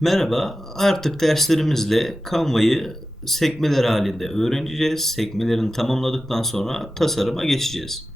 Merhaba, artık derslerimizle Canva'yı sekmeler halinde öğreneceğiz. Sekmelerini tamamladıktan sonra tasarıma geçeceğiz.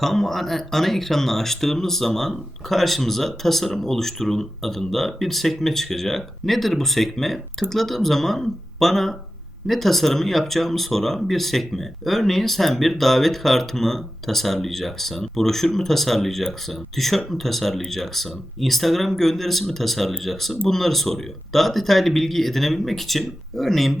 Canva ana, ana ekranını açtığımız zaman karşımıza tasarım oluşturun adında bir sekme çıkacak. Nedir bu sekme? Tıkladığım zaman bana ne tasarımı yapacağımı soran bir sekme. Örneğin sen bir davet kartı mı tasarlayacaksın? Broşür mü tasarlayacaksın? Tişört mü tasarlayacaksın? Instagram gönderisi mi tasarlayacaksın? Bunları soruyor. Daha detaylı bilgi edinebilmek için örneğin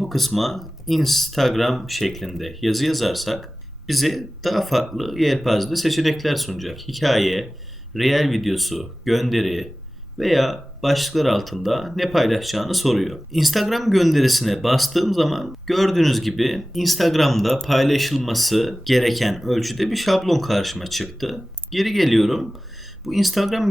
bu kısma Instagram şeklinde yazı yazarsak bize daha farklı yelpazede seçenekler sunacak. Hikaye, reel videosu, gönderi veya başlıklar altında ne paylaşacağını soruyor. Instagram gönderisine bastığım zaman gördüğünüz gibi Instagram'da paylaşılması gereken ölçüde bir şablon karşıma çıktı. Geri geliyorum. Bu Instagram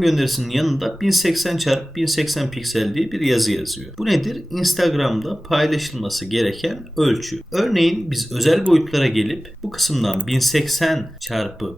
gönderisinin yanında 1080 x 1080 piksel diye bir yazı yazıyor. Bu nedir? Instagram'da paylaşılması gereken ölçü. Örneğin biz özel boyutlara gelip bu kısımdan 1080 x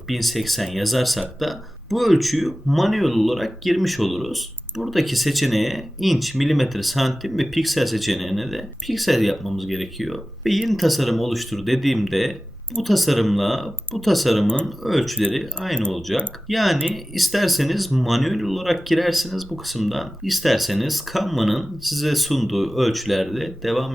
1080 yazarsak da bu ölçüyü manuel olarak girmiş oluruz. Buradaki seçeneğe inç, milimetre, santim ve piksel seçeneğine de piksel yapmamız gerekiyor. Ve yeni tasarım oluştur dediğimde bu tasarımla bu tasarımın ölçüleri aynı olacak. Yani isterseniz manuel olarak girersiniz bu kısımdan. isterseniz Canva'nın size sunduğu ölçülerde devam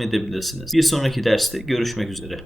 edebilirsiniz. Bir sonraki derste görüşmek üzere.